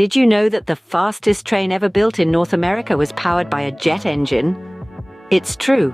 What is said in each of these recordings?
Did you know that the fastest train ever built in North America was powered by a jet engine? It's true.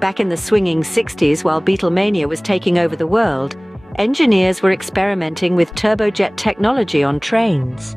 Back in the swinging 60s, while Beatlemania was taking over the world, engineers were experimenting with turbojet technology on trains.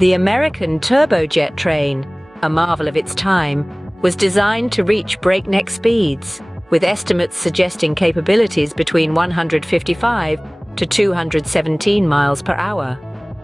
The American turbojet train, a marvel of its time, was designed to reach breakneck speeds, with estimates suggesting capabilities between 155 to 217 miles per hour.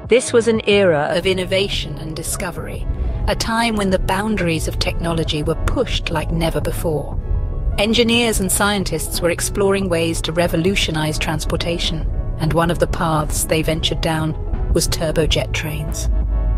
This was an era of innovation and discovery, a time when the boundaries of technology were pushed like never before. Engineers and scientists were exploring ways to revolutionize transportation, and one of the paths they ventured down was turbojet trains.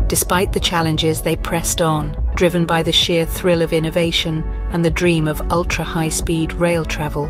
Despite the challenges, they pressed on, driven by the sheer thrill of innovation and the dream of ultra-high-speed rail travel.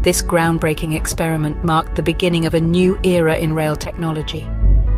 This groundbreaking experiment marked the beginning of a new era in rail technology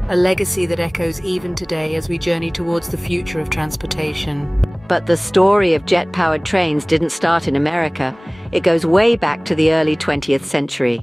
a legacy that echoes even today as we journey towards the future of transportation. But the story of jet-powered trains didn't start in America. It goes way back to the early 20th century.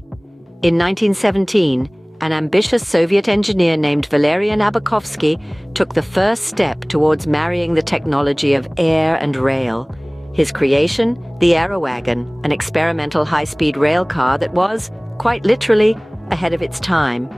In 1917, an ambitious Soviet engineer named Valerian Abakovsky took the first step towards marrying the technology of air and rail. His creation, the Aerowagon, an experimental high-speed rail car that was, quite literally, ahead of its time.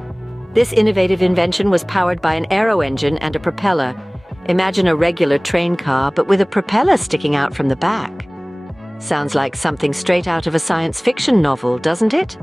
This innovative invention was powered by an aero engine and a propeller. Imagine a regular train car, but with a propeller sticking out from the back. Sounds like something straight out of a science fiction novel, doesn't it?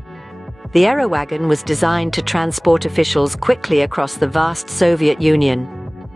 The Aerowagon was designed to transport officials quickly across the vast Soviet Union.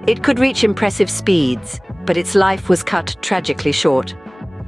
It could reach impressive speeds, but its life was cut tragically short.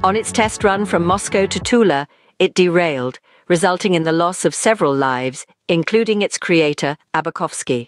On its test run from Moscow to Tula, it derailed, resulting in the loss of several lives, including its creator, Abakovsky.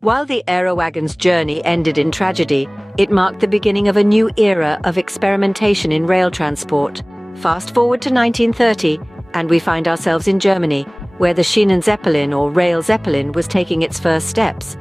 While the Aerowagon's journey ended in tragedy, it marked the beginning of a new era of experimentation in rail transport. Fast forward to 1930, and we find ourselves in Germany, where the Schienen Zeppelin or Rail Zeppelin was taking its first steps,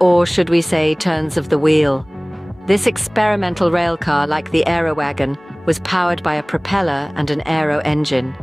or should we say turns of the wheel. This experimental railcar, like the Aerowagon, was powered by a propeller and an aero engine.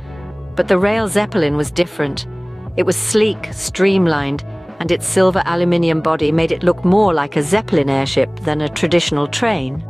But the Rail Zeppelin was different. It was sleek, streamlined, and its silver aluminium body made it look more like a Zeppelin airship than a traditional train.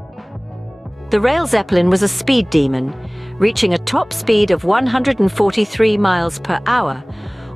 The Rail Zeppelin was a speed demon, reaching a top speed of 143 miles per hour,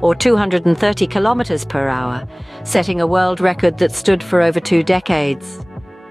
or 230 kilometers per hour, setting a world record that stood for over two decades.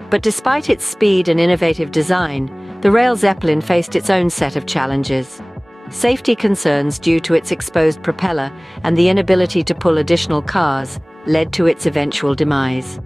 But despite its speed and innovative design, the Rail Zeppelin faced its own set of challenges. Safety concerns due to its exposed propeller and the inability to pull additional cars led to its eventual demise.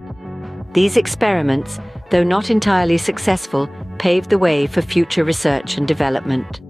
These experiments, though not entirely successful, paved the way for future research and development.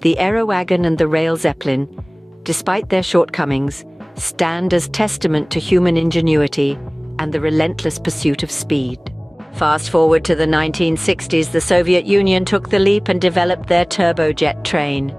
The Aerowagon and the Rail Zeppelin, despite their shortcomings, stand as testament to human ingenuity and the relentless pursuit of speed. Fast forward to the 1960s, the Soviet Union took the leap and developed their turbojet train.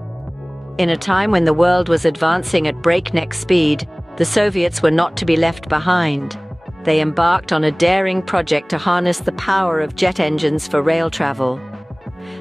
In a time when the world was advancing at breakneck speed, the Soviets were not to be left behind. They embarked on a daring project to harness the power of jet engines for rail travel.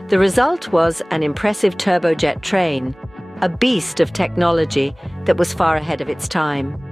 The result was an impressive turbojet train, a beast of technology that was far ahead of its time.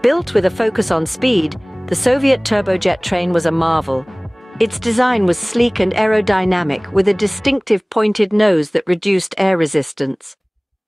Built with a focus on speed, the Soviet turbojet train was a marvel. Its design was sleek and aerodynamic with a distinctive pointed nose that reduced air resistance.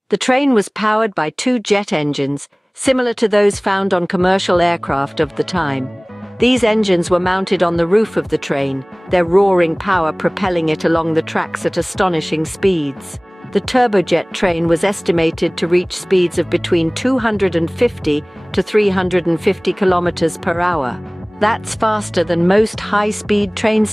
The train was powered by two jet engines, similar to those found on commercial aircraft of the time. These engines were mounted on the roof of the train, their roaring power propelling it along the tracks at astonishing speeds. The turbojet train was estimated to reach speeds of between 250 to 350 kilometers per hour. That's faster than most high-speed trains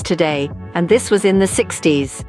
today, and this was in the 60s.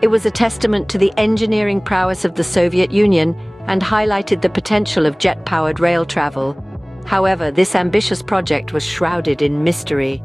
It was a testament to the engineering prowess of the Soviet Union and highlighted the potential of jet-powered rail travel. However, this ambitious project was shrouded in mystery.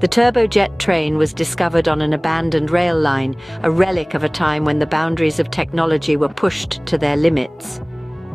The turbojet train was discovered on an abandoned rail line, a relic of a time when the boundaries of technology were pushed to their limits.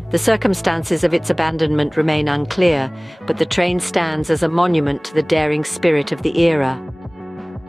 The circumstances of its abandonment remain unclear, but the train stands as a monument to the daring spirit of the era.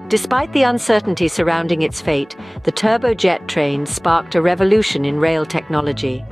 Despite the uncertainty surrounding its fate, the turbojet train sparked a revolution in rail technology.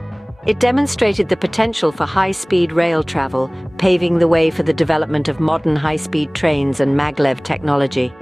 It demonstrated the potential for high-speed rail travel, paving the way for the development of modern high-speed trains and maglev technology.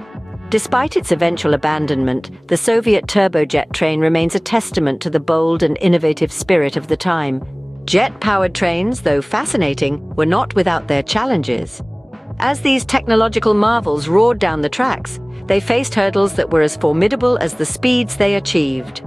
Despite its eventual abandonment, the Soviet turbojet train remains a testament to the bold and innovative spirit of the time. Jet-powered trains, though fascinating, were not without their challenges. As these technological marvels roared down the tracks, they faced hurdles that were as formidable as the speeds they achieved.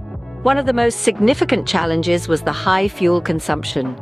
One of the most significant challenges was the high fuel consumption.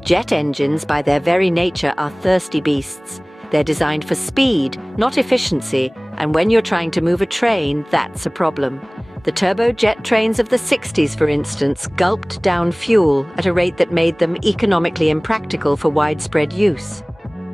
Jet engines, by their very nature, are thirsty beasts. They're designed for speed, not efficiency, and when you're trying to move a train, that's a problem. The turbojet trains of the 60s, for instance, gulped down fuel at a rate that made them economically impractical for widespread use.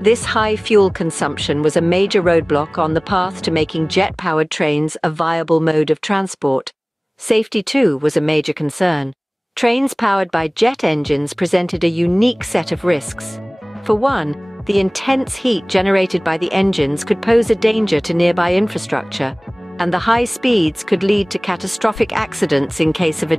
This high fuel consumption was a major roadblock on the path to making jet-powered trains a viable mode of transport. Safety, too, was a major concern. Trains powered by jet engines presented a unique set of risks. For one, the intense heat generated by the engines could pose a danger to nearby infrastructure, and the high speeds could lead to catastrophic accidents in case of a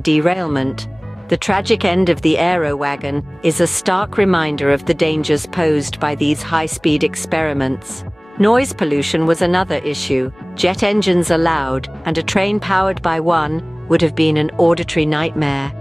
derailment. The tragic end of the Aerowagon is a stark reminder of the dangers posed by these high-speed experiments. Noise pollution was another issue. Jet engines allowed, and a train powered by one would have been an auditory nightmare.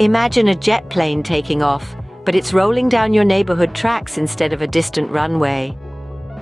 Imagine a jet plane taking off, but it's rolling down your neighborhood tracks instead of a distant runway.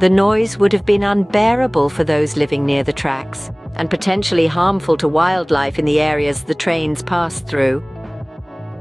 The noise would have been unbearable for those living near the tracks, and potentially harmful to wildlife in the areas the trains passed through.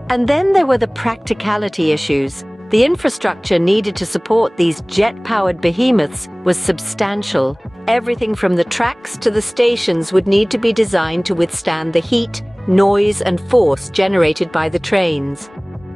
And then there were the practicality issues. The infrastructure needed to support these jet-powered behemoths was substantial. Everything from the tracks to the stations would need to be designed to withstand the heat, noise and force generated by the trains.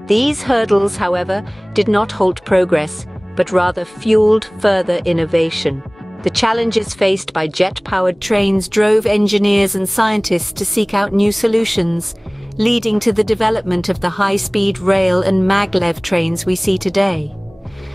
These hurdles, however, did not halt progress, but rather fueled further innovation. The challenges faced by jet-powered trains drove engineers and scientists to seek out new solutions, leading to the development of the high-speed rail and maglev trains we see today.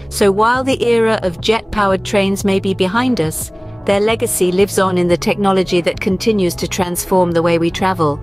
So while the era of jet-powered trains may be behind us, their legacy lives on in the technology that continues to transform the way we travel.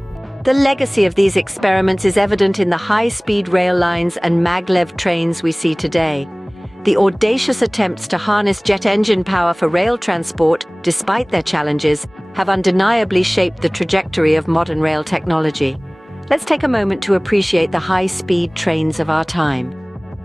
The legacy of these experiments is evident in the high-speed rail lines and maglev trains we see today. The audacious attempts to harness jet engine power for rail transport, despite their challenges, have undeniably shaped the trajectory of modern rail technology. Let's take a moment to appreciate the high-speed trains of our time.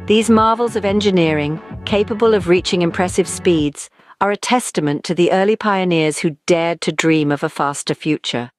These marvels of engineering, capable of reaching impressive speeds, are a testament to the early pioneers who dared to dream of a faster future.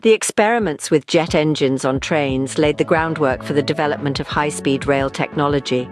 The experiments with jet engines on trains laid the groundwork for the development of high-speed rail technology.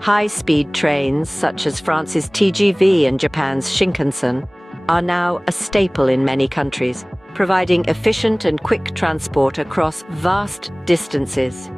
High-speed trains, such as France's TGV and Japan's Shinkansen, are now a staple in many countries, providing efficient and quick transport across vast distances.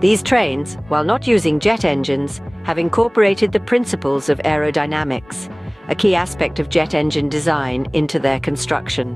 These trains, while not using jet engines, have incorporated the principles of aerodynamics, a key aspect of jet engine design, into their construction.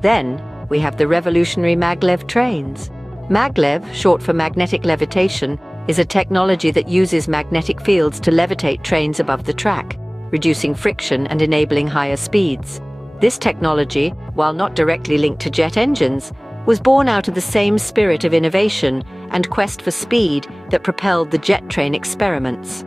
Then, we have the revolutionary maglev trains. Maglev, short for magnetic levitation, is a technology that uses magnetic fields to levitate trains above the track, reducing friction and enabling higher speeds. This technology, while not directly linked to jet engines, was born out of the same spirit of innovation and quest for speed that propelled the jet train experiments.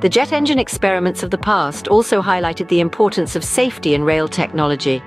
The jet engine experiments of the past also highlighted the importance of safety in rail technology.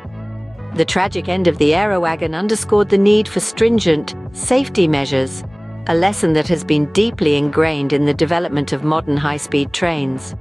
The tragic end of the Aerowagon underscored the need for stringent safety measures, a lesson that has been deeply ingrained in the development of modern high-speed trains.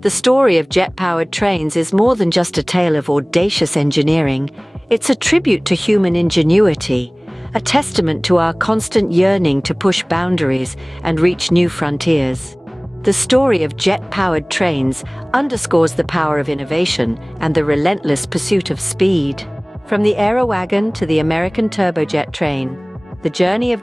The story of jet-powered trains is more than just a tale of audacious engineering. It's a tribute to human ingenuity, a testament to our constant yearning to push boundaries and reach new frontiers. The story of jet-powered trains underscores the power of innovation and the relentless pursuit of speed. From the Aerowagon to the American turbojet train, the journey of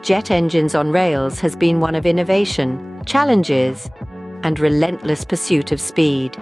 jet engines on rails has been one of innovation, challenges, and relentless pursuit of speed.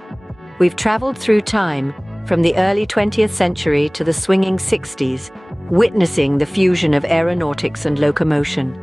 We've traveled through time, from the early 20th century to the swinging 60s, witnessing the fusion of aeronautics and locomotion.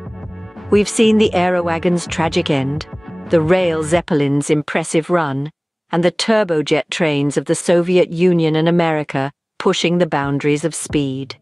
We've seen the Aerowagon's tragic end, the rail Zeppelin's impressive run, and the turbojet trains of the Soviet Union and America pushing the boundaries of speed.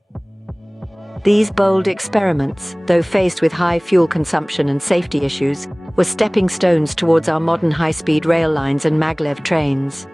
These bold experiments, though faced with high fuel consumption and safety issues, were stepping stones towards our modern high-speed rail lines and maglev trains.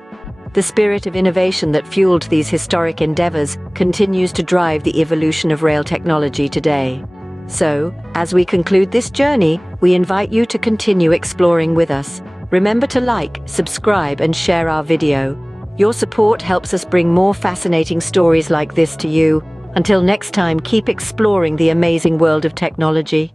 The spirit of innovation that fueled these historic endeavors continues to drive the evolution of rail technology today. So, as we conclude this journey, we invite you to continue exploring with us. Remember to like, subscribe and share our video. Your support helps us bring more fascinating stories like this to you. Until next time, keep exploring the amazing world of technology.